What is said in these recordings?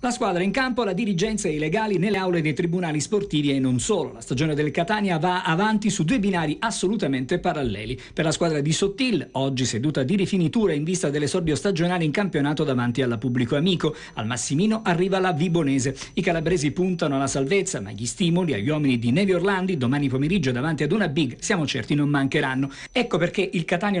La squadra in campo, la dirigenza e i legali nelle aule dei tribunali sportivi e non solo. La stagione del Catania va avanti su due binari assolutamente paralleli. Per la squadra di Sottil, oggi seduta di rifinitura in vista dell'esordio stagionale in campionato davanti alla pubblico amico. Al Massimino arriva la Vibonese. I calabresi puntano alla salvezza, ma gli stimoli agli uomini di Nevi Orlandi domani pomeriggio davanti ad una big, siamo certi non mancheranno. Ecco perché il Catania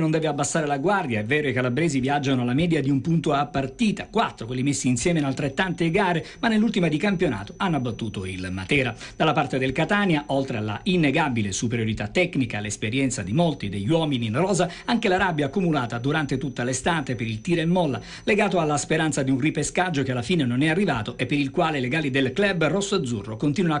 non deve abbassare la guardia. È vero, i calabresi viaggiano alla media di un punto a partita, quattro quelli messi insieme in altrettante gare, ma nell'ultima di campionato hanno abbattuto il Matera. Dalla parte del Catania, oltre alla innegabile superiorità tecnica all'esperienza di molti degli uomini in rosa, anche la rabbia accumulata durante tutta l'estate per il tiro e molla, legato alla speranza di un ripescaggio che alla fine non è arrivato e per il quale i legali del club rosso-azzurro continuano a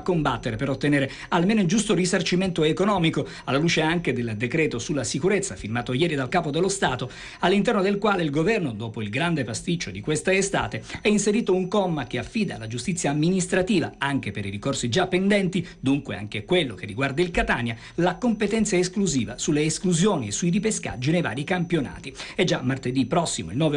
combattere per ottenere almeno il giusto risarcimento economico, alla luce anche del decreto sulla sicurezza firmato ieri dal capo dello Stato, all'interno del quale il governo, dopo il grande pasticcio di questa estate, ha inserito un comma che affida alla giustizia amministrativa, anche per i ricorsi già pendenti, dunque anche quello che riguarda il Catania, la competenza esclusiva sulle esclusioni e sui ripescaggi nei vari campionati. E già martedì prossimo, il 9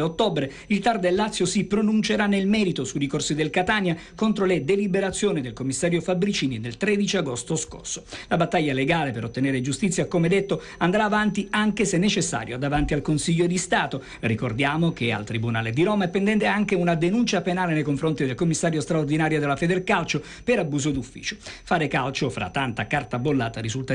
ottobre, il TAR del Lazio si pronuncerà nel merito sui ricorsi del Catania contro le deliberazioni del commissario Fabricini del 13 agosto scorso. La battaglia legale per ottenere giustizia, come detto, andrà avanti anche se necessario davanti al Consiglio di Stato. Ricordiamo che al Tribunale di Roma è pendente anche una denuncia penale nei confronti del commissario straordinario della Federcalcio per abuso d'ufficio. Fare calcio fra tanta carta bollata risulta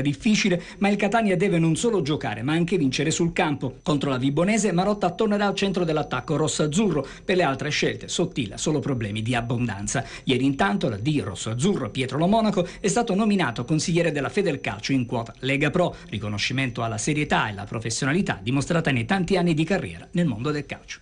difficile, ma il Catania deve non solo giocare, ma anche vincere sul campo. Contro la Vibonese Marotta tornerà al centro dell'attacco rosso-azzurro. Per le altre scelte sottila solo problemi di abbondanza. Ieri intanto la D rosso-azzurro Pietro Lo Monaco è stato nominato consigliere della Federcalcio in quota Lega Pro, riconoscimento alla serietà e alla professionalità dimostrata nei tanti anni di carriera nel mondo del calcio.